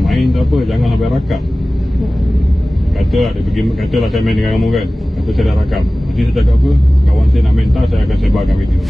main tak apa Jangan sampai rakam. Kata lah dia pergi Kata lah saya main dengan kamu kan. Kata saya dah rakam. Nanti saya cakap apa Kawan saya nak minta Saya akan sebarkan video.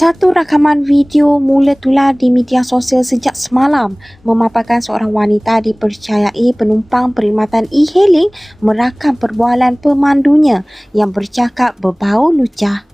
Satu rakaman video mula tular di media sosial sejak semalam memaparkan seorang wanita dipercayai penumpang perkhidmatan e-hailing merakam perbualan pemandunya yang bercakap berbau lucah.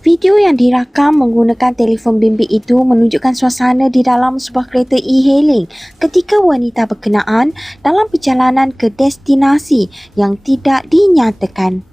Video yang dirakam menggunakan telefon bimbit itu menunjukkan suasana di dalam sebuah kereta e-hailing ketika wanita berkenaan dalam perjalanan ke destinasi yang tidak dinyatakan.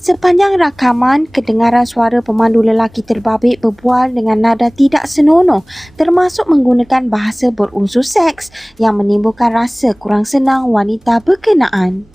Sepanjang rakaman, kedengaran suara pemandu lelaki terbabit berbual dengan nada tidak senonoh termasuk menggunakan bahasa berunsur seks yang menimbulkan rasa kurang senang wanita berkenaan.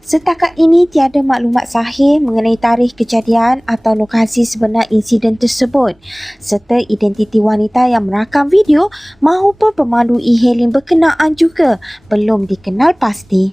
Setakat ini tiada maklumat sahih mengenai tarikh kejadian atau lokasi sebenar insiden tersebut serta identiti wanita yang merakam video maupun pemandu e-hailing berkenaan juga belum dikenal pasti.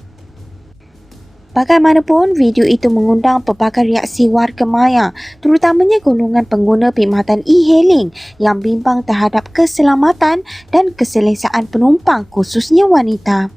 Bagaimanapun, video itu mengundang pelbagai reaksi warga maya, terutamanya golongan pengguna perkhidmatan e-hailing yang bimbang terhadap keselamatan dan keselesaan penumpang khususnya wanita.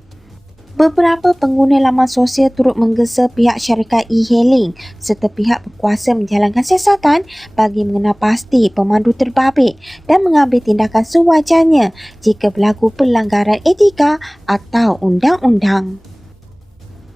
Beberapa pengguna laman sosial turut menggesa pihak syarikat e-hailing serta pihak berkuasa menjalankan siasatan bagi mengenal pasti pemandu terbabit dan mengambil tindakan sewajarnya jika berlaku pelanggaran etika atau undang-undang.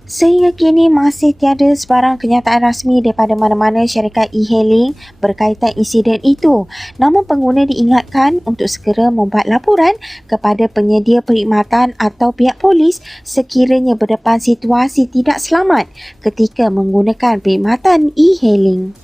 Sehingga kini masih tiada sebarang kenyataan rasmi daripada mana-mana syarikat e-hailing berkaitan insiden itu. Namun pengguna diingatkan untuk segera membuat laporan kepada penyedia perkhidmatan atau pihak polis sekiranya berdepan situasi tidak selamat ketika menggunakan perkhidmatan e-hailing.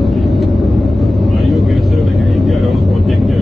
Melayu biasa dengan India Dia orang projek je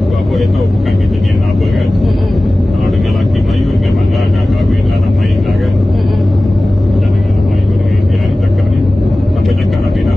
Sebab apa dia tahu Bukan kita niat nak apa kan Mm-mm. Kalau dengan lelaki Melayu Memang lah nak kahwin lah Nak main lah kan Mm-mm. Macam dengan Melayu dengan India ni cakap ni Sampai cakap lah Fina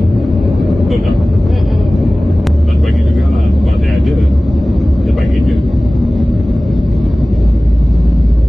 Betul tak? Mm-mm. Dan bagi juga lah Sebab saya ada Dia bagi je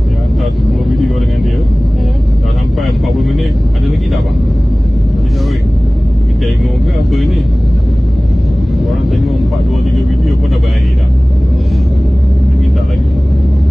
Dia hantar 10 video dengan dia Mm. Dah sampai 40 minit Ada lagi tak bang? Dia cakap weh Kita tengok ke apa ni Orang tengok 4, 2, 3 video pun dah berakhir dah Dia minta lagi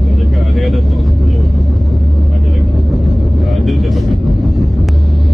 Dia cakap saya ada stok 10 Ada lagi Tak ada saya bagi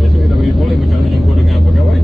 Besok dia dah bagi boleh Macam mana jumpa dengan pegawai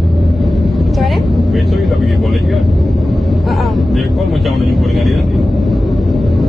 Macam mana? Besok dia dah bagi boleh kan Uh-uh. Dia call macam mana jumpa dengan dia nanti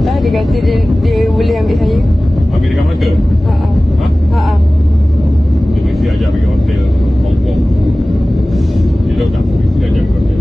Tak dia kata dia, dia boleh ambil saya Ambil dekat Melaka Uh-uh. Ha? Uh-uh. Dia mesti ajak pergi hotel Hong Kong Dia tak Mesti ajak pergi hotel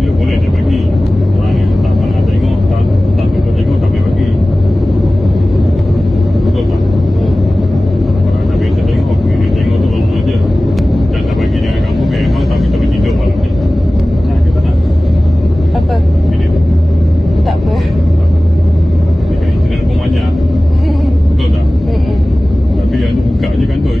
buka je kantoi.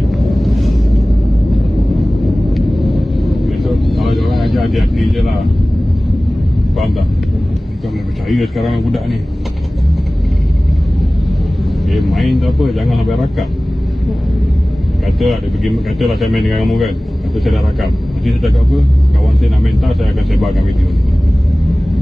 Besok kalau dia orang ajar hati-hati je lah. Faham tak? Kita boleh percaya sekarang yang budak ni. Eh main tak apa, janganlah sampai rakap. Kata lah, dia pergi, kata lah saya main dengan kamu kan. Kata saya dah rakap. Nanti saya cakap apa, kawan saya nak main tak, saya akan sebarkan video ni.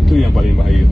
Itu yang paling bahaya.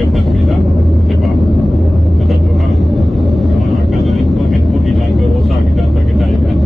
Kawan dah diam-diam tak bilang Sebar Itu satu hal Kalau rakam tu handphone Handphone hilang ke rosak Kita hantar kedai kan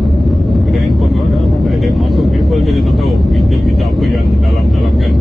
Kedai handphone kau dah pakai Dia masuk kabel je dia tak tahu Kita kita apa yang dalam-dalam kan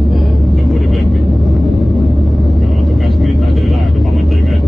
Semua dia boleh ambil Kalau tukar screen tak ada lah Depan mata kan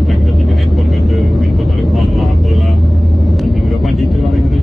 Macam kita tinggal handphone kata Handphone tak boleh on lah apalah Minggu depan cerita lah dia kata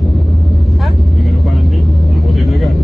Ha? Minggu depan nanti Nombor saya kan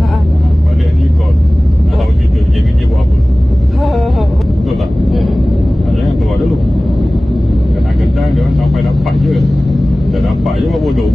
Ha. Balik ni call Nak tahu cerita JVJ buat apa Betul tak? Ah, Jangan keluar dulu Kadang-kadang dia orang sampai dapat je Dah dapat je buat bodoh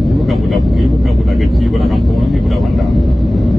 Ini bukan budak Ini bukan budak kecil Budak kampung lagi Budak bandar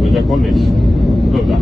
Belajar college. Betul tak?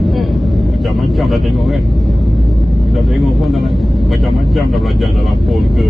Macam-macam dah tengok kan? Kita tengok pun dalam Macam-macam dah belajar dalam phone ke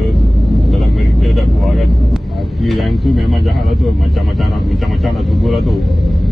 Dalam Amerika dah keluar kan? Laki yang tu memang jahat lah tu. Macam-macam Macam-macam dah tunggu lah tu.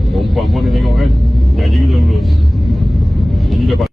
Perempuan pun dia tengok kan? Janji kita lulus. Jadi dapat